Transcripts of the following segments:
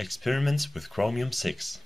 Experiments with chromium-6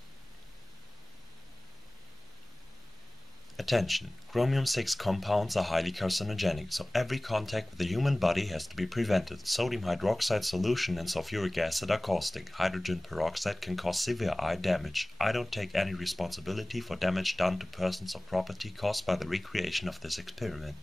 Attention! Chromium-6 compounds are highly carcinogenic, so every contact with the human body has to be prevented. Sodium hydroxide solution and sulfuric acid are caustic. Hydrogen peroxide can cause severe eye damage. I don't take any responsibility for damage done to persons or property caused by the recreation of this experiment.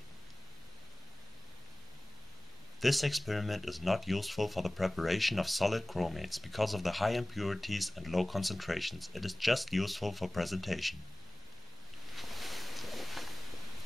This experiment is not useful for the preparation of solid chromates because of the high impurities and low concentrations. It is just useful for presentation.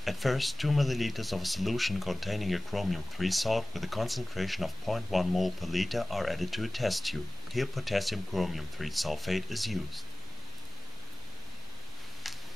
At first 2 ml of a solution containing a chromium-3 salt with a concentration of 0.1 mol per liter are added to a test tube. Here potassium chromium-3 sulfate is used.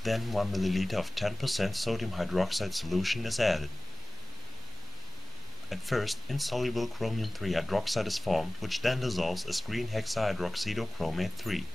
Then 1 ml of 10% sodium hydroxide solution is added. At first insoluble chromium-3 hydroxide is formed, which then dissolves as green hexahydroxidochromate 3.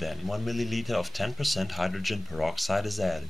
Then 1 milliliter of 10% hydrogen peroxide is added.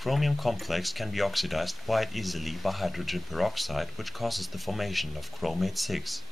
Chromium complex can be oxidized quite easily by hydrogen peroxide, which causes the formation of chromate 6.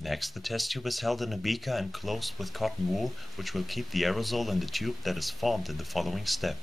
Next, the test tube is held in a beaker and closed with cotton wool, which will keep the aerosol in the tube that is formed in the following step.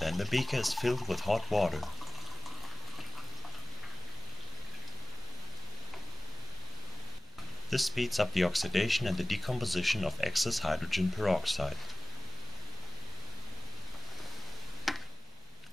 Then the beaker is filled with hot water. This speeds up the oxidation and the decomposition of excess hydrogen peroxide.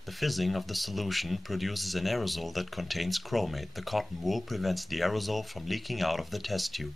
The fizzing of the solution produces an aerosol that contains chromate. The cotton wool prevents the aerosol from leaking out of the test tube.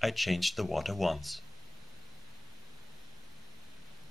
I changed the water once.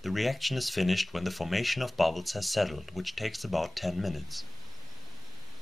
The reaction is finished when the formation of bubbles has settled, which takes about 10 minutes.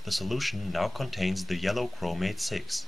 The solution now contains the yellow chromate 6.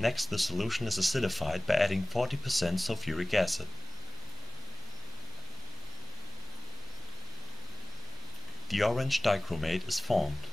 Next the solution is acidified by adding 40% sulfuric acid. The orange dichromate is formed.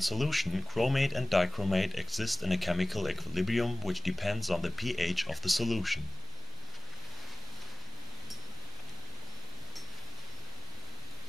In solution, chromate and dichromate exist in a chemical equilibrium which depends on the pH of the solution.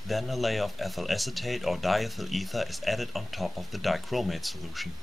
Then a layer of ethyl acetate or diethyl ether is added on top of the dichromate solution.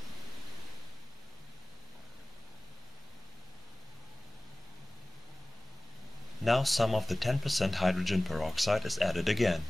Now some of the 10% hydrogen peroxide is added again.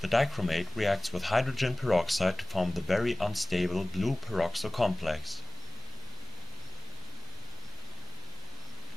The dichromate reacts with hydrogen peroxide to form the very unstable blue peroxo complex.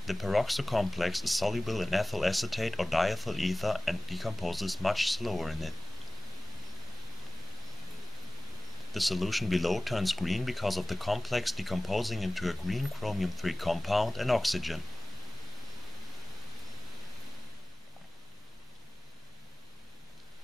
The peroxo complex is soluble in ethyl acetate or diethyl ether and decomposes much slower in it. The solution below turns green because of the complex decomposing into a green chromium 3 compound and oxygen.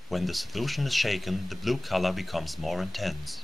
When the solution is shaken, the blue color becomes more intense.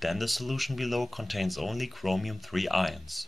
Then the solution below contains only chromium 3 ions.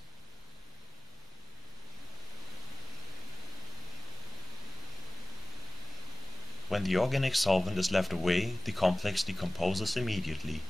When the organic solvent is left away, the complex decomposes immediately.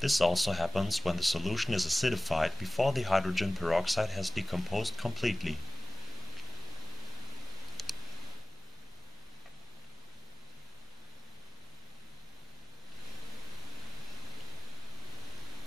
This also happens when the solution is acidified before the hydrogen peroxide has decomposed completely.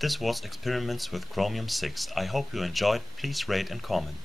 This was Experiments with Chromium 6. I hope you enjoyed. Please rate and comment.